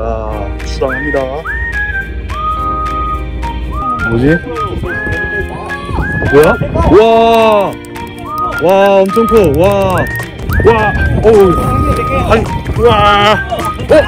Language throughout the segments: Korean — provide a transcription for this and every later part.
자, 출항합니다. 뭐지? 뭐야? 와! 와, 엄청 커. 와! 와! 어우! 아니, 와! 어!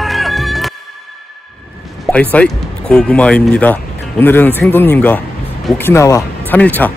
바이사이 고구마입니다. 오늘은 생돈님과 오키나와 3일차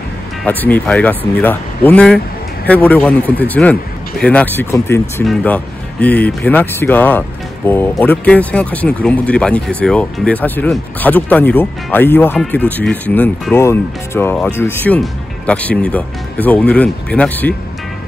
아침이 밝았습니다. 오늘 해보려고 하는 콘텐츠는 배낚시 콘텐츠입니다. 이 배낚시가 뭐 어렵게 생각하시는 그런 분들이 많이 계세요. 근데 사실은 가족 단위로 아이와 함께도 즐길 수 있는 그런 진짜 아주 쉬운 낚시입니다. 그래서 오늘은 배낚시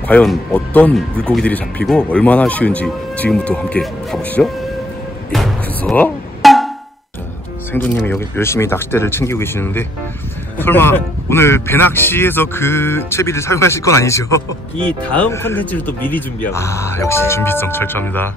과연 어떤 물고기들이 잡히고 얼마나 쉬운지 지금부터 함께 가보시죠. 이구서 생도님이 여기 열심히 낚싯대를 챙기고 계시는데 설마 오늘 배낚시에서 그 채비를 사용하실 건 아니죠? 이 다음 컨텐츠를 또 미리 준비하고 아 역시 준비성 철저합니다.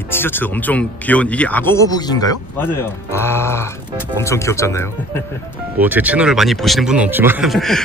이 티셔츠 엄청 귀여운 이게 악어 거북이인가요? 맞아요 아 엄청 귀엽지 않나요? 뭐 제 채널을 많이 보시는 분은 없지만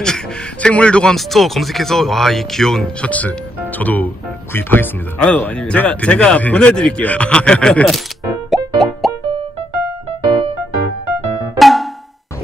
생물도감 스토어 검색해서 와 이 귀여운 셔츠 저도 구입하겠습니다. 아유 아닙니다 제가 네, 제가 네. 보내드릴게요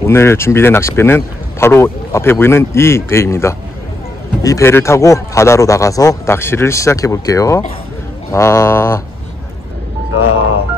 오늘 준비된 낚싯배는 바로 앞에 보이는 이 배입니다. 이 배를 타고 바다로 나가서 낚시를 시작해 볼게요. 아,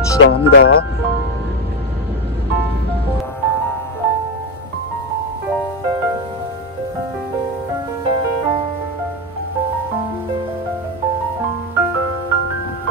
자, 출항합니다.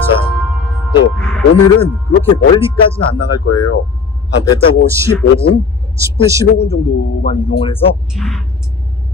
자, 또 오늘은 그렇게 멀리까지는 안 나갈 거예요. 한 배 타고 15분? 10분, 15분 정도만 이동을 해서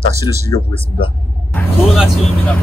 낚시를 즐겨보겠습니다. 좋은 아침입니다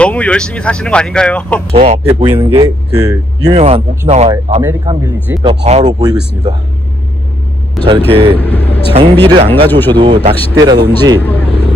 너무 열심히 사시는 거 아닌가요? 저 앞에 보이는 게 그 유명한 오키나와의 아메리칸 빌리지가 바로 보이고 있습니다. 자, 이렇게 장비를 안 가져오셔도 낚싯대라든지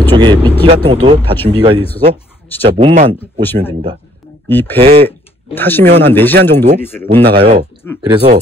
이쪽에 미끼 같은 것도 다 준비가 돼 있어서 진짜 몸만 오시면 됩니다. 이 배 타시면 한 4시간 정도 못 나가요. 그래서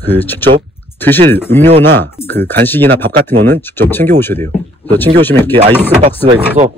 그 직접 드실 음료나 그 간식이나 밥 같은 거는 직접 챙겨 오셔야 돼요. 그래서 챙겨 오시면 이렇게 아이스 박스가 있어서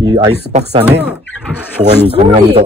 이 아이스 박스 안에 보관이 가능합니다.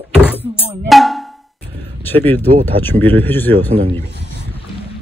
채비도 다 준비를 해주세요, 선장님이.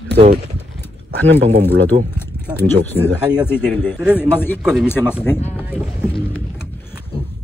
그래서 하는 방법 몰라도 문제 없습니다. 針がついてるんで、とりあえずまず1個で見せますね。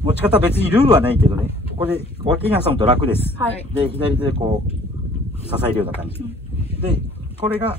持ち方は別にルールはないけどね、ここで脇に挟むと楽です。はい。で、左手でこう、支えるような感じ。で、これが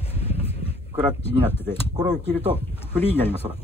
クラッチになってて、これを切るとフリーになります。ほら。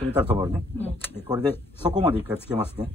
止めたら止まるね。うん、これで、そこまで一回つけますね。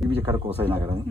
指で軽く押さえながらね。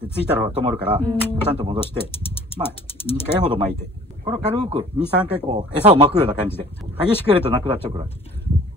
でついたら止まるから、ちゃんと戻して、まあ、2回ほど巻いて。この軽く2、3回こう、餌を巻くような感じで。激しくやるとなくなっちゃうから。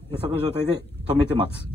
で、その状態で止めて待つ。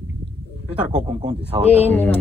そしたらこうコンコンって触る。て。えに待。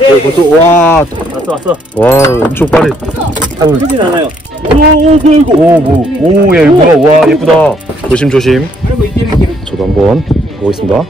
え、こっち、わー。っと。あ、そうそう。わー、ちょ、パレ。多分。 오, 뭐, 오, 야, 이거 뭐야, 와, 예쁘다. 조심, 조심. 저도 한번 보겠습니다.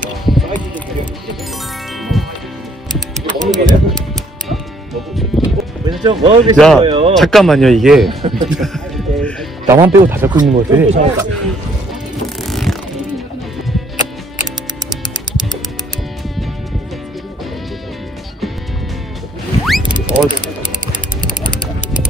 왼쪽 뭐 계신 야, 잠깐만요, 이게. 나만 빼고 다 잡고 있는 것 같아.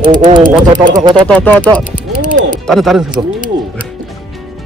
오, 오, 왔다, 왔다, 왔다, 왔다, 왔다, 왔다. 오! 다른, 다른 생선. 오!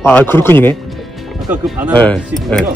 아, 그루큰이네. 아까 그 바나나 네, 드시고요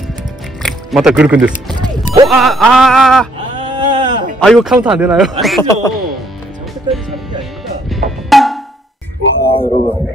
맞다, 그루큰 됐어. 어, 아, 아, 아, 아 아, 이거 카운트 안 되나요? 아니죠 장태까지 잡은 게 아닙니다 아, 여러분.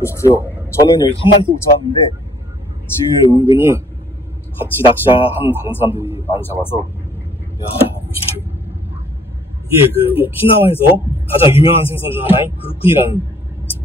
보십시오. 저는 여기 한만 끼고 잡았는데, 지금 은근히 같이 낚시하는 다른 사람들이 많이 잡아서, 야, 보십시오. 이게 그 오키나와에서 가장 유명한 생선 중 하나인 그루큰이라는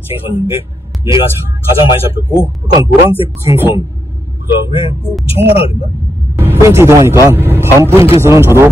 생선인데, 얘가 자- 가장 많이 잡혔고, 약간 노란색 생선, 그 다음에 뭐 청어라 그랬나? 포인트 이동하니까 다음 포인트에서는 저도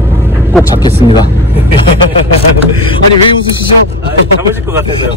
꼭 잡겠습니다. 아니 왜 웃으시죠? 아 잡으실 것 같아서요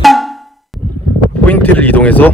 포인트를 이동해서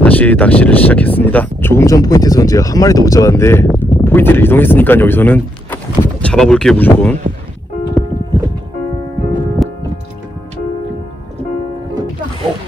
다시 낚시를 시작했습니다. 조금 전 포인트에서는 제가 한 마리도 못 잡았는데 포인트를 이동했으니까 여기서는 잡아볼게요 무조건.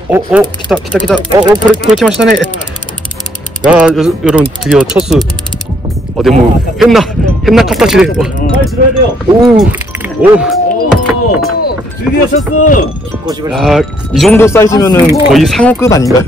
어, 어, 어, 기타, 기타, 기타. 어, 어, 그래, 그렇게 마시다네. 야, 여, 여러분 드디어 첫 수. 어, 네, 뭐 했나, 했나 카타치네. 어, 빨리 들어야 돼요 오, 오, 오 드디어 쳤어. 고시고시. 야, 이 정도 사이즈면은 거의 상어급 아닌가요?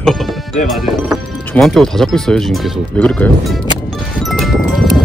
네 맞아요. 저만 빼고 다 잡고 있어요, 지금 계속. 왜 그럴까요?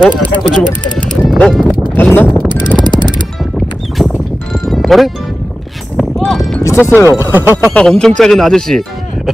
어, 어찌 뭐, 어, 맞았나? 어래? 있었어요. 엄청 작은 아저씨.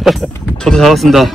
저도 잡았습니다.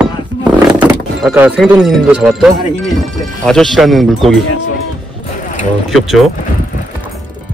아까 생돈님도 잡았던. 아저씨라는 물고기. 어, 귀엽죠?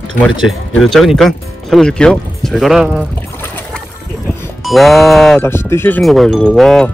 두 마리째. 얘도 작으니까 살려줄게요. 잘 가라. 와, 낚싯대 휘어진 거 봐요, 저거. 와.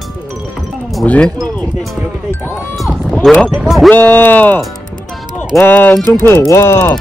뭐지? 뭐야? 와! 와, 엄청 커. 와.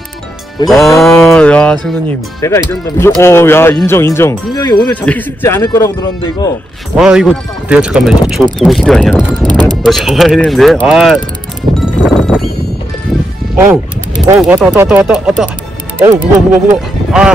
와, 야, 생도님. 제가 이 정도면 어, 야, 인정, 인정. 분명히 오늘 잡기 쉽지 않을 거라고 들었는데 이거 와, 이거, 내가 잠깐만, 이거 저 보고 때 아니야. 너 잡아야 되는데, 아. 어우, 어우, 왔다, 왔다, 왔다, 왔다, 왔다. 어우, 무거워, 무거워, 무거워. 아.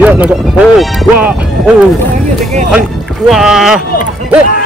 야, 나, 어우, 와, 어우. 아니, 와. 어?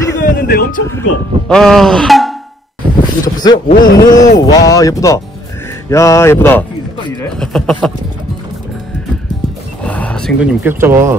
트리거였는데 엄청 큰 거. 아. 이거 잡혔어요? 오, 오, 와, 예쁘다. 야, 예쁘다. 이 색깔 이 래? 아, 생도님 계속 잡아.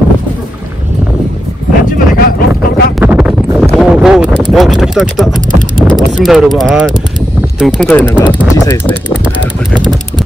찌면 될까? 로프 떨까? 오, 오, 오, 기타, 기타, 기타. 왔습니다, 여러분. 아, 좀 콩까지 난가. 찌사했어요.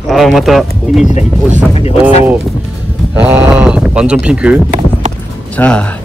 아, 맞다. 이미지다. 어디서? 오, 아, 완전 핑크. 자,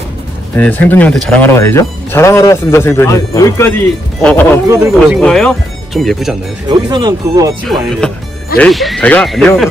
네, 생도님한테 자랑하러 가야죠? 자랑하러 왔습니다, 생도님. 아 여기까지 어, 어, 어. 그거 들고 어, 오신 어. 거예요? 좀 예쁘지 않나요? 여기서는 그거 치고 많이 돼요. 에이, 잘가, 안녕.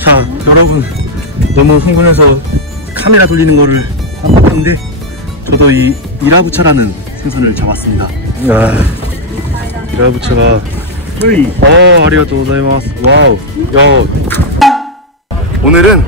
자, 여러분. 너무 흥분해서 카메라 돌리는 거를 깜빡했는데, 저도 이 이라부차라는 생선을 잡았습니다. 야, 이라부차가. 어, ありがとうございます. 와우. 야. 오늘은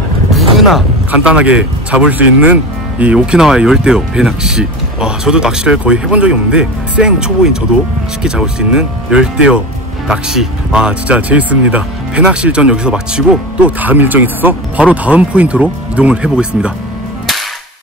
누구나 간단하게 잡을 수 있는 이 오키나와의 열대어 배낚시. 와, 저도 낚시를 거의 해본 적이 없는데 생 초보인 저도 쉽게 잡을 수 있는 열대어 낚시. 아, 진짜 재밌습니다. 배낚시 일전 여기서 마치고 또 다음 일정이 있어서 바로 다음 포인트로 이동을 해보겠습니다.